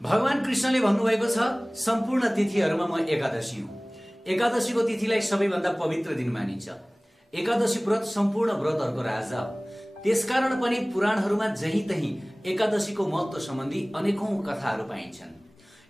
भगवान कृष्णले भन्नुभएको छ सम्पूर्ण तिथिहरूमा म एकादशी हुँ। एकादशीको तिथिलाई सबैभन्दा पवित्र दिन मानिन्छ। एकादशी व्रत सम्पूर्ण व्रतहरूको राजा हो। त्यसकारण पनि पुराणहरूमा जहीँ तहीँ एकादशीको महत्व सम्बन्धी अनेकौं कथाहरू पाइन्छन्।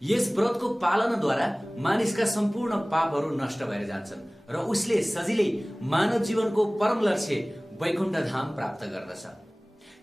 यस व्रतको पालनाद्वारा मानिसका सम्पूर्ण पापहरू नष्ट भएर जान्छन् र उसले सजिलै मानव जीवनको परम लक्ष्य वैकुण्ठ धाम प्राप्त गर्दछ।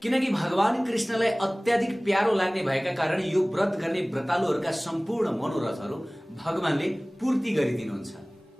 किनकि भगवान कृष्णलाई अत्याधिक प्यारो लाग्ने भएका कारण यो व्रत गर्ने व्रतालुहरूका सम्पूर्ण मनोरथहरू भगवानले पूर्ति गरिदिनुहुन्छ।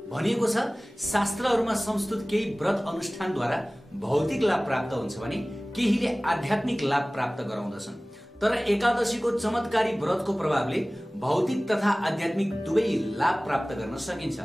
भनिएको छ शास्त्रहरूमा संस्तुत केही व्रत अनुष्ठानद्वारा भौतिक लाभ प्राप्त हुन्छ भने केहीले आध्यात्मिक लाभ प्राप्त गराउँदछन्। तर एकादशीको चमत्कारी व्रतको प्रभावले भौतिक तथा आध्यात्मिक दुवै लाभ प्राप्त गर्न सकिन्छ।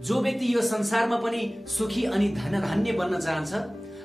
जो व्यक्ति यो संसारमा पनि सुखी अनि धनधान्य बन्न चाहन्छ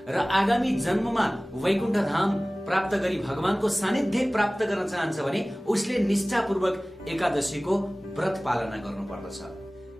र आगामी जन्ममा वैकुण्ठ धाम प्राप्त गरी भगवानको सानिध्य प्राप्त गर्न चाहन्छ भने उसले निष्ठापूर्वक एकादशीको व्रत पालना गर्नुपर्दछ।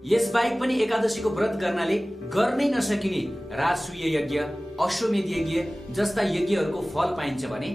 यसबाहेक पनि एकादशीको व्रत गर्नाले गर्नै नसकिने राजसूय यज्ञ अश्वमेध यज्ञ जस्ता यज्ञहरूको फल पाइन्छ भने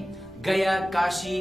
गया काशी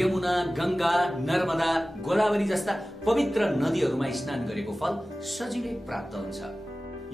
यमुना गङ्गा नर्मदा गोदावरी जस्ता पवित्र नदीहरूमा स्नान गरेको फल सजिलै प्राप्त हुन्छ।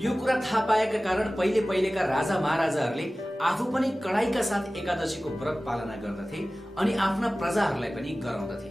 यो कुरा थाहा पाएका कारण पहिले पहिलेका राजा महाराजाहरूले आफू पनि कडाईका साथ एकादशीको व्रत पालना गर्दथे अनि आफ्ना प्रजाहरूलाई पनि गराउँदथे।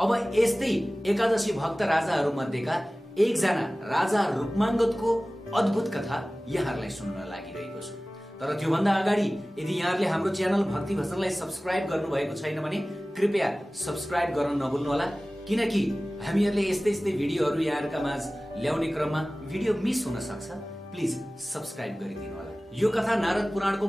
अब यस्तै एकादशी भक्त राजाहरू मध्येका एकजना राजा रूपमाङ्गतको अद्भुत कथा यहाँहरूलाई सुन्न लागिरहेको छु। तर त्योभन्दा अगाडि यदि यहाँहरूले हाम्रो च्यानल भक्ति भजनलाई सब्सक्राइब गर्नुभएको छैन भने कृपया सब्सक्राइब गर्न नभुल्नुहोला। किनकि हामीहरूले यस्तै यस्तै भिडियोहरू यहाँहरूका माझ ल्याउने क्रममा भिडियो मिस हुन सक्छ प्लिज सब्सक्राइब गरिदिनु होला। यो कथा नारद पुराणको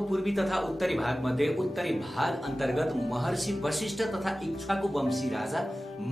पूर्वी तथा उत्तरी भाग मध्ये उत्तरी भाग अन्तर्गत महर्षि वशिष्ठ तथा इच्छाको वंशी राजा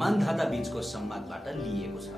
मान्धाता बीचको संवादबाट लिएको छ।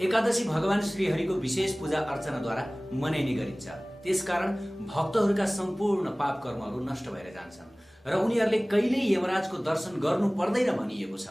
एकादशी भगवान श्रीहरिको विशेष पूजा अर्चनाद्वारा मनाइने गरिन्छ। त्यसकारण भक्तहरूका सम्पूर्ण पाप कर्महरू नष्ट भएर जान्छन् र उनीहरूले कहिल्यै यमराजको दर्शन गर्नु पर्दैन भनिएको छ।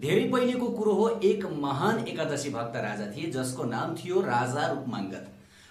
धेरै पहिलेको कुरो हो एक महान एकादशी भक्त राजा थिए जसको नाम थियो राजा रूपमाङ्गत।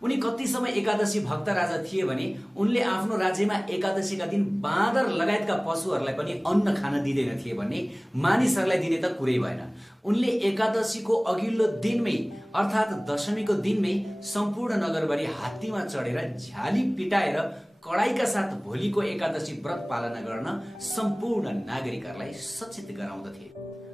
उनी कति समय एकादशी भक्त राजा थिए भने उनले आफ्नो राज्यमा एकादशीका दिन बाँदर लगायतका पशुहरूलाई पनि अन्न खान दिँदैन थिए भन्ने मानिसहरूलाई दिने त कुरै भएन। उनले एकादशीको अघिल्लो दिनमै अर्थात् दशमीको दिनमै सम्पूर्ण नगरभरि हात्तीमा चढेर झ्याली पिटाएर कडाईका साथ भोलिको एकादशी व्रत पालना गर्न सम्पूर्ण नागरिकहरूलाई सचेत गराउँदथे।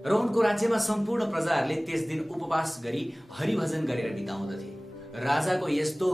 र उनको राज्यमा सम्पूर्ण प्रजाहरूले त्यस दिन उपवास गरी हरिभजन गरेर बिताउँदथे। राजाको यस्तो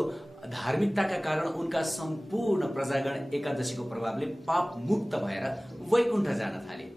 धार्मिकताका कारण उनका सम्पूर्ण प्रजागण एकादशीको प्रभावले पाप मुक्त भएर वैकुण्ठ जान थाले।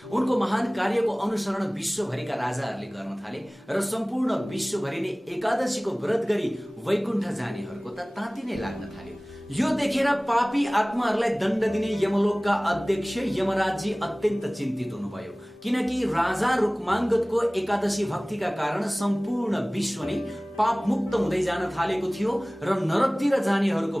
उनको महान कार्यको अनुसरण विश्वभरिका राजाहरूले गर्न थाले र सम्पूर्ण विश्वभरि नै एकादशीको व्रत गरी वैकुण्ठ जानेहरूको त ताती नै लाग्न थाल्यो। यो देखेर पापी आत्माहरूलाई दण्ड दिने यमलोकका अध्यक्ष यमराजी अत्यन्त चिन्तित हुनुभयो। किनकि राजा रुक्माङ्गतको एकादशी भक्तिका कारण सम्पूर्ण विश्व नै पाप मुक्त हुँदै जान थालेको थियो र नरकतिर जानेहरूको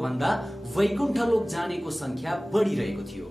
भन्दा वैकुण्ठ लोक जानेको संख्या बढिरहेको थियो।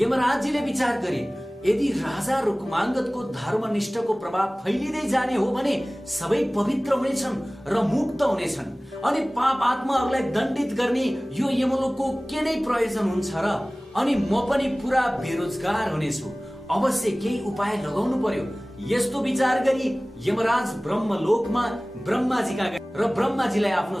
यमराजीले विचार गरे यदि राजा रुक्माङ्गतको धर्मनिष्ठको प्रभाव फैलिँदै जाने हो भने सबै पवित्र हुनेछन् र मुक्त हुनेछन् अनि पाप आत्माहरूलाई दण्डित गर्ने यो यमलोकको के नै प्रयोजन हुन्छ र अनि म पनि पुरा बेरोजगार हुनेछु। अवश्य केही उपाय लगाउनु पर्यो। यस्तो विचार गरी यमराज ब्रह्मलोकमा ब्रह्माजीका र ब्रह्माजीलाई आफ्नो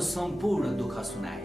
सम्पूर्ण दुःख सुनाए।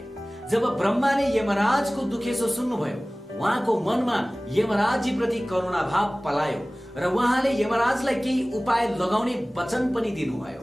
जब ब्रह्माले यमराजको दुखेसो सुन्नुभयो उहाँको मनमा यमराजी प्रति करुणा भाव पलायो र उहाँले यमराजलाई केही उपाय लगाउने वचन पनि दिनुभयो।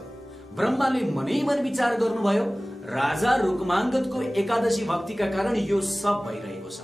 ब्रह्माले मनै मन विचार गर्नुभयो राजा रुकमाङ्गतको एकादशी भक्तिका कारण यो सब भइरहेको छ।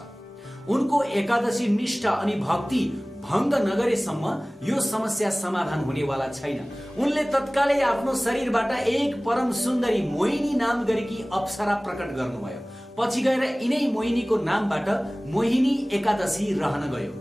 उनको एकादशी निष्ठा अनि भक्ति भङ्ग नगरेसम्म यो समस्या समाधान हुनेवाला छैन। उनले तत्कालै आफ्नो शरीरबाट एक परम सुन्दरी मोहिनी नाम गरेकी अप्सरा प्रकट गर्नुभयो। पछि गएर यिनै मोहिनीको नामबाट मोहिनी एकादशी रहन गयो।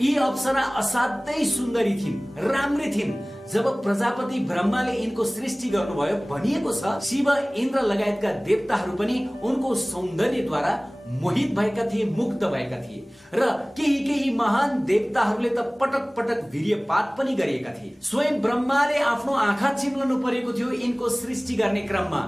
यी अप्सरा असाध्यै सुन्दरी थिइन् राम्री थिइन्। जब प्रजापति ब्रह्माले यिनको सृष्टि गर्नुभयो भनिएको छ शिव इन्द्र लगायतका देवताहरू पनि उनको सौन्दर्यद्वारा मोहित भएका थिए मुक्त भएका थिए र केही केही महान देवताहरूले त पटक पटक वीर्यपात पनि गरिएका थिए। स्वयं ब्रह्माले आफ्नो आँखा चिम्लनु परेको थियो यिनको सृष्टि गर्ने क्रममा।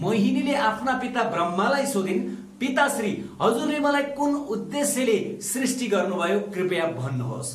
मोहिनीले आफ्ना पिता ब्रह्मालाई सोधिन् पिताश्री हजुरले मलाई कुन उद्देश्यले सृष्टि गर्नुभयो कृपया भन्नुहोस्।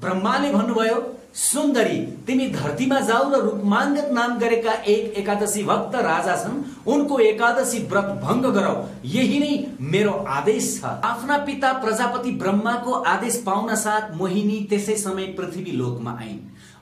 ब्रह्माले भन्नुभयो सुन्दरी तिमी धरतीमा जाऊ र रूपमाङ्गत नाम गरेका एक एकादशी भक्त राजा छन् उनको एकादशी व्रत भङ्ग गराऊ यही नै मेरो आदेश छ। आफ्ना पिता प्रजापति ब्रह्माको आदेश पाउन साथ मोहिनी त्यसै समय पृथ्वी लोकमा आइन्।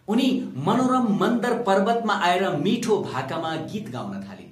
उनी मनोरम मन्दर पर्वतमा आएर मिठो भाकामा गीत गाउन थालिन्।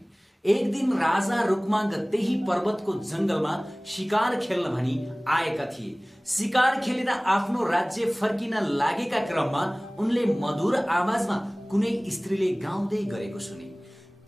एक दिन राजा रुक्माङ्ग त्यही पर्वतको जङ्गलमा शिकार खेल्न भनी आएका थिए। शिकार खेलेर आफ्नो राज्य फर्किन लागेका क्रममा उनले मधुर आवाजमा कुनै स्त्रीले गाउँदै गरेको सुने।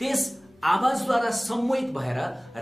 त्यस आवाजद्वारा सम्मोहित भएर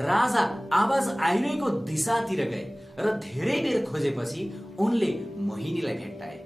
राजा आवाज आइरहेको दिशातिर गए र धेरै बेर खोजेपछि उनले मोहिनीलाई भेट्टाए।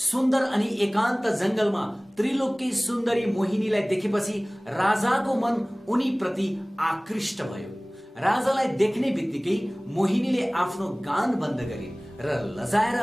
सुन्दर अनि एकान्त जङ्गलमा त्रिलोकी सुन्दरी मोहिनीलाई देखेपछि राजाको मन उनीप्रति आकृष्ट भयो। राजालाई देख्ने बित्तिकै मोहिनीले आफ्नो गान बन्द गरिन् र लजाएर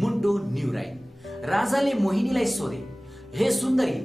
मुन्टो निहुराइन् राजाले मोहिनीलाई सोधे हे सुन्दरी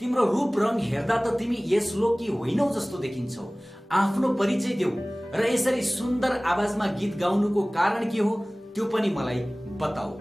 तिम्रो रूप रङ हेर्दा त तिमी यस लोकी होइनौ जस्तो देखिन्छौ। आफ्नो परिचय देऊ र यसरी सुन्दर आवाजमा गीत गाउनुको कारण के हो त्यो पनि मलाई बताऊ।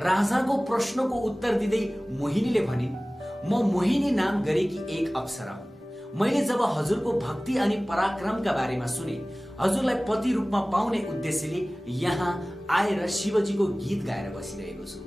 राजाको प्रश्नको उत्तर दिँदै मोहिनीले भनिन् म मोहिनी नाम गरेकी एक अप्सरा हुँ। मैले जब हजुरको भक्ति अनि पराक्रमका बारेमा सुने हजुरलाई पति रूपमा पाउने उद्देश्यले यहाँ आएर शिवजीको गीत गाएर बसिरहेको छु।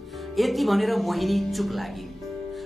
यति भनेर मोहिनी चुप लागिन्।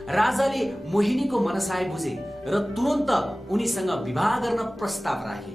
राजाले मोहिनीको मनसाय बुझे र तुरन्त उनीसँग विवाह गर्न प्रस्ताव राखे।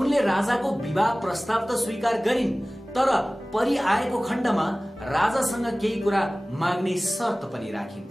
उनले राजाको विवाह प्रस्ताव त स्वीकार गरिन् तर परि आएको खण्डमा राजासँग केही कुरा माग्ने शर्त पनि राखिन्।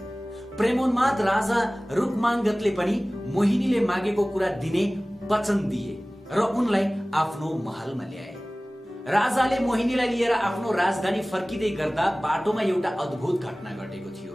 प्रेमोन्माद राजा रूपमाङ्गतले पनि मोहिनीले मागेको कुरा दिने वचन दिए र उनलाई आफ्नो महलमा ल्याए। राजाले मोहिनीलाई लिएर आफ्नो राजधानी फर्किँदै गर्दा बाटोमा एउटा अद्भुत घटना घटेको थियो।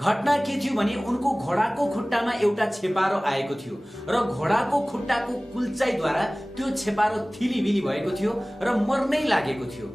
घटना के थियो भने उनको घोडाको खुट्टामा एउटा छेपारो आएको थियो र घोडाको खुट्टाको कुल्चाइद्वारा त्यो छेपारो थिलिबिली भएको थियो र मर्नै लागेको थियो।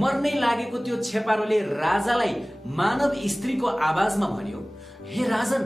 मर्नै लागेको त्यो छेपारोले राजालाई मानव स्त्रीको आवाजमा भन्यो हे राजन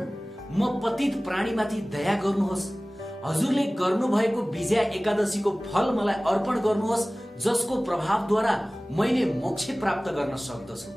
म पतित प्राणीमाथि दया गर्नुहोस्। हजुरले गर्नुभएको विजया एकादशीको फल मलाई अर्पण गर्नुहोस् जसको प्रभावद्वारा मैले मोक्ष प्राप्त गर्न सक्दछु।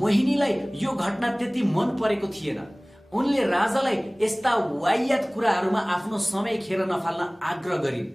मोहिनीलाई यो घटना त्यति मन परेको थिएन। उनले राजालाई यस्ता वायत कुराहरूमा आफ्नो समय खेर नफाल्न आग्रह गरिन्।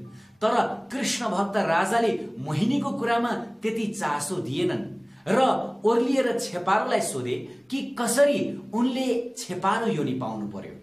तर कृष्ण भक्त राजाले मोहिनीको कुरामा त्यति चासो दिएनन्। र ओर्लिएर छेपारोलाई सोधे कि कसरी उनले छेपारो योनि पाउनु पर्यो।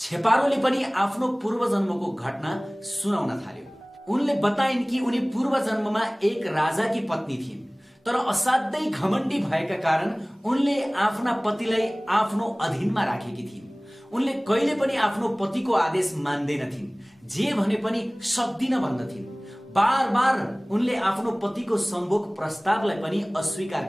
छेपारोले पनि आफ्नो पूर्व जन्मको घटना सुनाउन थाल्यो। उनले बताइन् कि उनी पूर्व जन्ममा एक राजाकी पत्नी थिइन् तर असाध्यै घमण्डी भएका कारण उनले आफ्ना पतिलाई आफ्नो अधीनमा राखेकी थिइन्। उनले कहिले पनि आफ्नो पतिको आदेश मान्दैनथिन् जे भने पनि सक्दिन भन्दथिन् बार बार उनले आफ्नो पतिको सम्भोग प्रस्तावलाई पनि अस्वीकार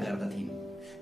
गर्दथिन्।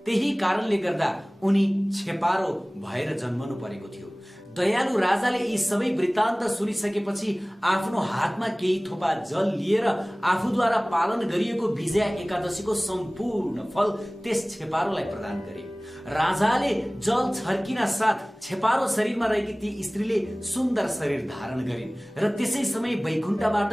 त्यही कारणले गर्दा उनी छेपारो भएर जन्मनु परेको थियो। दयालु राजाले यी सबै वृत्तान्त सुनिसकेपछि आफ्नो हातमा केही थोपा जल लिएर आफूद्वारा पालन गरिएको विजया एकादशीको सम्पूर्ण फल त्यस छेपारोलाई प्रदान गरे। राजाले जल छर्किन साथ छेपारो शरीरमा रहेकी ती स्त्रीले सुन्दर शरीर धारण गरिन् र त्यसै समय वैकुण्ठबाट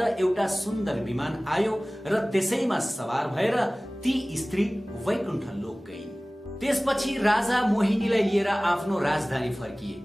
एउटा सुन्दर विमान आयो र त्यसैमा सवार भएर ती स्त्री वैकुण्ठ लोक गइन्। त्यसपछि राजा मोहिनीलाई लिएर आफ्नो राजधानी फर्किए।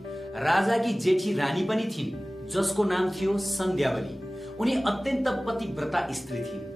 राजाकी जेठी रानी पनि थिइन् जसको नाम थियो सन्ध्यावली। उनी अत्यन्त पतिव्रता स्त्री थिइन्।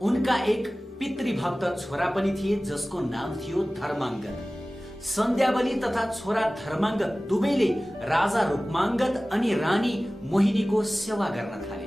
उनका एक पितृभक्त छोरा पनि थिए जसको नाम थियो धर्माङ्गन सन्ध्यावली तथा छोरा धर्माङ्गत दुवैले राजा रूपमाङ्गत अनि रानी मोहिनीको सेवा गर्न थाले।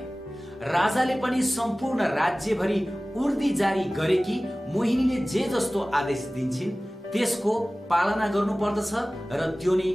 राजाले पनि सम्पूर्ण राज्यभरि उर्दी जारी गरे कि मोहिनीले जे जस्तो आदेश दिन्छन् त्यसको पालना गर्नु पर्दछ र त्यो नै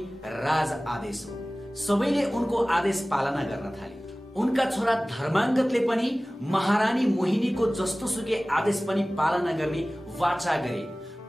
राज आदेश हो। सबैले उनको आदेश पालना गर्न थाले। उनका छोरा धर्माङ्गतले पनि महारानी मोहिनीको जस्तो सुकै आदेश पनि पालना गर्ने वाचा गरे।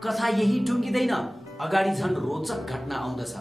कथा यही टुङ्गिँदैन अगाडि झन् रोचक घटना आउँदछ।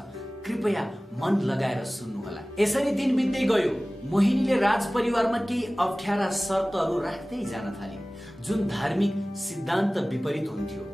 कृपया मन लगाएर सुन्नुहोला यसरी दिन बित्दै गयो। मोहिनीले राज परिवारमा केही अप्ठ्यारा शर्तहरू राख्दै जान थालिन् जुन धार्मिक सिद्धान्त विपरीत हुन्थ्यो।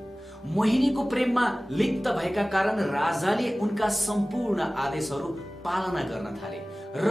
मोहिनीको प्रेममा लिप्त भएका कारण राजाले उनका सम्पूर्ण आदेशहरू पालना गर्न थाले र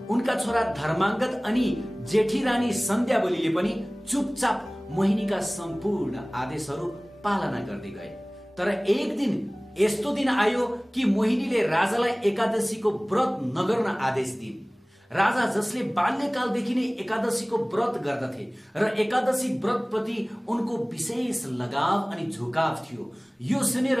उनका छोरा धर्माङ्गत अनि जेठी रानी सन्ध्यावलीले पनि चुपचाप मोहिनीका सम्पूर्ण आदेशहरू पालना गर्दै गए। तर एक दिन यस्तो दिन आयो कि मोहिनीले राजालाई एकादशीको व्रत नगर्न आदेश दिइन् राजा जसले बाल्यकालदेखि नै एकादशीको व्रत गर्दथे र एकादशी व्रतप्रति उनको विशेष लगाव अनि झुकाव थियो। यो सुनेर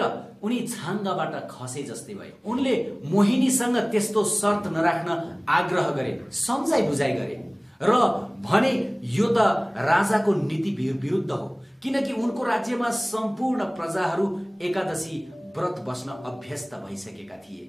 उनी छाङ्गाबाट खसे जस्तै भए। उनले मोहिनीसँग त्यस्तो शर्त नराख्न आग्रह गरे सम्झाइ बुझाइ गरे र भने यो त राजाको नीति विरुद्ध हो। किनकि उनको राज्यमा सम्पूर्ण प्रजाहरू एकादशी व्रत बस्न अभ्यस्त भइसकेका थिए।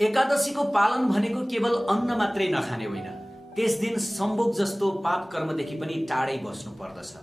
एकादशीको पालन भनेको केवल अन्न मात्रै नखाने होइन। त्यस दिन सम्भोग जस्तो पाप कर्मदेखि पनि टाढै बस्नु पर्दछ।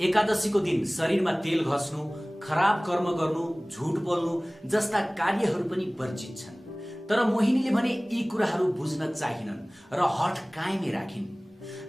एकादशीको दिन शरीरमा तेल घस्नु खराब कर्म गर्नु झुट बोल्नु जस्ता कार्यहरू पनि वर्जित छन्। तर मोहिनीले भने यी कुराहरू बुझ्न चाहिनन् र हट कायमै राखिन्।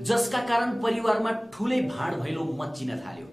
जसका कारण परिवारमा ठुलै भाँड भैलो मच्चिन थाल्यो।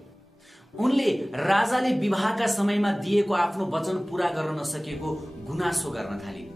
उनले राजाले विवाहका समयमा दिएको आफ्नो वचन पूरा गर्न नसकेको गुनासो गर्न थालिन्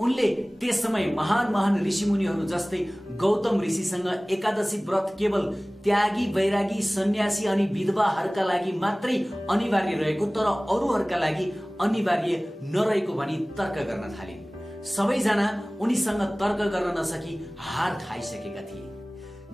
उनले त्यस समय महान महान ऋषिमुनिहरू जस्तै गौतम ऋषिसँग एकादशी व्रत केवल त्यागी वैरागी सन्यासी अनि विधवाहरूका लागि मात्रै अनिवार्य रहेको तर अरूहरूका लागि अनिवार्य नरहेको भनी तर्क गर्न थाले। सबैजना उनीसँग तर्क गर्न नसकी हार खाइसकेका थिए।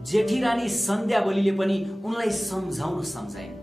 जेठी रानी सन्ध्यावलीले पनि उनलाई सम्झाउन सम्झाइन्।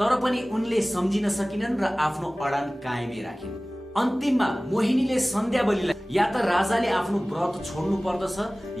तर पनि उनले सम्झिन सकिनन् र आफ्नो अडान कायमै राखिन्। अन्तिममा मोहिनीले सन्ध्यावलीलाई या त राजाले आफ्नो व्रत छोड्नु पर्दछ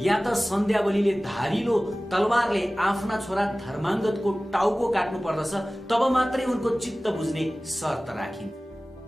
या त सन्ध्यावलीले धारिलो तलवारले आफ्ना छोरा धर्माङ्गतको टाउको काट्नु पर्दछ तब मात्रै उनको चित्त बुझ्ने शर्त राखिन्।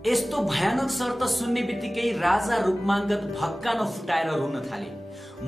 यस्तो भयानक शर्त सुन्ने बित्तिकै राजा रूपमाङ्गत भक्का नफुटाएर रुन थाले।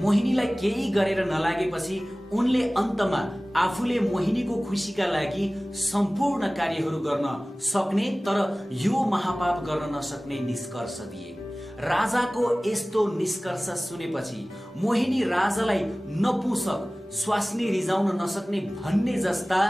मोहिनीलाई केही गरेर नलागेपछि उनले अन्तमा आफूले मोहिनीको खुसीका लागि सम्पूर्ण कार्यहरू गर्न सक्ने तर यो महापाप गर्न नसक्ने निष्कर्ष दिए। राजाको यस्तो निष्कर्ष सुनेपछि मोहिनी राजालाई नपुसक स्वास्नी रिजाउन नसक्ने भन्ने जस्ता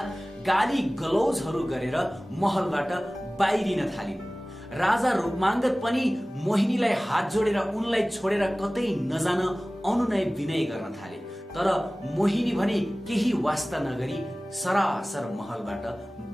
गाली गलौजहरू गरेर महलबाट बाहिरिन थालिन्। राजा रूपमाङ्गत पनि मोहिनीलाई हात जोडेर उनलाई छोडेर कतै नजान अनुनय विनय गर्न थाले। तर मोहिनी भने केही वास्ता नगरी सरासर महलबाट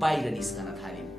बाहिर निस्कन थालिन्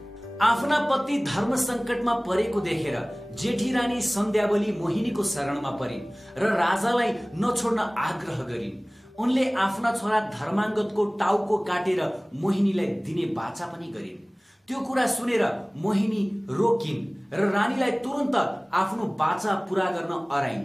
आफ्ना पति धर्म सङ्कटमा परेको देखेर जेठी रानी सन्ध्यावली मोहिनीको शरणमा परिन् र राजालाई नछोड्न आग्रह गरिन्। उनले आफ्ना छोरा धर्माङ्गतको टाउको काटेर मोहिनीलाई दिने बाचा पनि गरिन्। त्यो कुरा सुनेर मोहिनी रोकिन् र रानीलाई तुरन्त आफ्नो बाचा पुरा गर्न अराइन्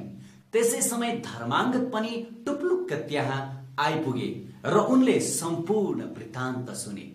त्यसै समय धर्माङ्गत पनि टुप्लुक्क त्यहाँ आइपुगे र उनले सम्पूर्ण वृत्तान्त सुने।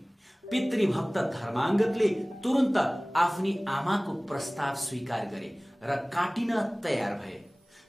पितृभक्त धर्माङ्गतले तुरन्त आफ्नी आमाको प्रस्ताव स्वीकार गरे र काटिन तयार भए।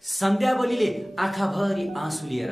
सन्ध्यावलीले आँखाभरि आँसु लिएर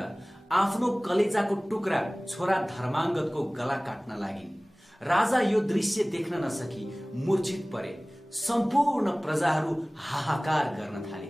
आफ्नो कलेजाको टुक्रा छोरा धर्माङ्गतको गला काट्न लागिन्। राजा यो दृश्य देख्न नसकी मूर्छित परे। सम्पूर्ण प्रजाहरू हाहाकार गर्न थाले।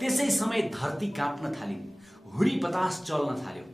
त्यसै समय धरती काँप्न थालिन् हुडी बतास चल्न थाल्यो।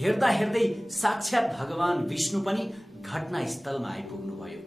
हेर्दा हेर्दै साक्षात भगवान विष्णु पनि घटनास्थलमा आइपुग्नुभयो।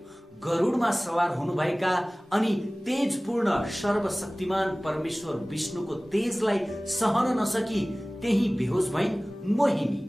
गरुडमा सवार हुनुभएका अनि तेजपूर्ण सर्वशक्तिमान परमेश्वर विष्णुको तेजलाई सहन नसकी त्यही बेहोस भइन् मोहिनी।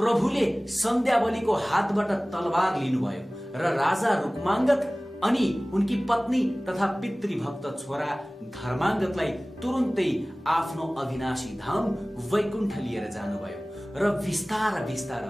प्रभुले सन्ध्यावलीको हातबाट तलवार लिनुभयो र राजा रुक्माङ्गत अनि उनकी पत्नी तथा पितृभक्त छोरा धर्माङ्गतलाई तुरुन्तै आफ्नो अविनाशी धाम वैकुण्ठ लिएर जानुभयो र बिस्तार बिस्तार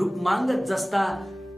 रुक्माङ्गत जस्ता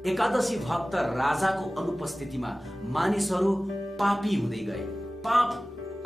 एकादशी भक्त राजाको अनुपस्थितिमा मानिसहरू पापी हुँदै गए। पाप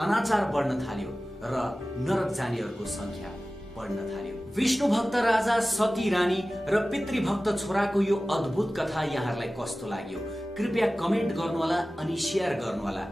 अनाचार बढ्न थाल्यो र नरक जानेहरूको संख्या बढ्न थाल्यो। विष्णु भक्त राजा सती रानी र पितृभक्त छोराको यो अद्भुत कथा यहाँहरूलाई कस्तो लाग्यो? कृपया कमेन्ट गर्नुहोला अनि सेयर गर्नुहोला।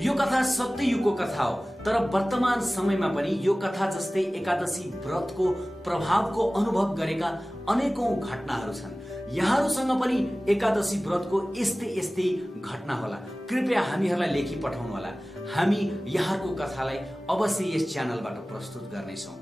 यो कथा सत्य युगको कथा हो तर वर्तमान समयमा पनि यो कथा जस्तै एकादशी व्रतको प्रभावको अनुभव गरेका अनेकौं घटनाहरू छन्। यहाँहरूसँग पनि एकादशी व्रतको यस्तै यस्तै घटना होला। कृपया हामीहरूलाई लेखी पठाउनु होला हामी यहाँहरूको कथालाई अवश्य यस च्यानलबाट प्रस्तुत गर्नेछौँ।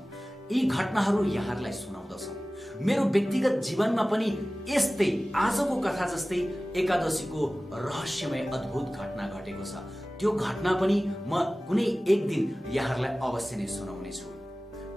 यी घटनाहरू यहाँहरूलाई सुनाउँदछौँ। मेरो व्यक्तिगत जीवनमा पनि यस्तै आजको कथा जस्तै एकादशीको रहस्यमय अद्भुत घटना घटेको छ। त्यो घटना पनि म कुनै एक दिन यहाँहरूलाई अवश्य नै सुनाउनेछु।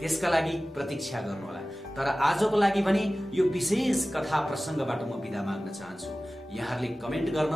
त्यसका लागि प्रतीक्षा गर्नुहोला। तर आजको लागि भने यो विशेष कथा प्रसङ्गबाट म बिदा माग्न चाहन्छु। यहाँहरूले कमेन्ट गर्न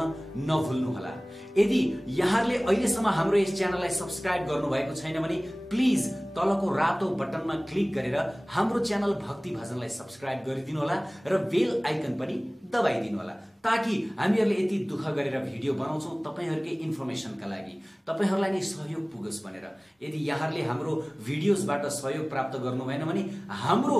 नभुल्नुहोला। यदि यहाँहरूले अहिलेसम्म हाम्रो यस च्यानललाई सब्सक्राइब गर्नुभएको छैन भने प्लिज तलको रातो बटनमा क्लिक गरेर हाम्रो च्यानल भक्ति भजनलाई सब्सक्राइब गरिदिनु होला र बेल आइकन पनि दबाइदिनु होला ताकि हामीहरूले यति दुःख गरेर भिडियो बनाउँछौँ तपाईँहरूकै इन्फर्मेसनका लागि। तपाईँहरूलाई नै सहयोग पुगोस् भनेर। यदि यहाँहरूले हाम्रो भिडियोजबाट सहयोग प्राप्त गर्नु भएन भने हाम्रो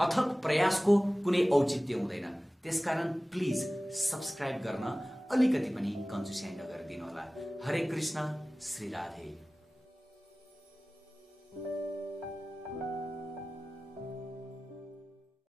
अथक प्रयासको कुनै औचित्य हुँदैन। त्यसकारण प्लिज सब्सक्राइब गर्न अलिकति पनि कन्जुस्याइ नगरिदिनु होला। हरे कृष्ण श्री राधे।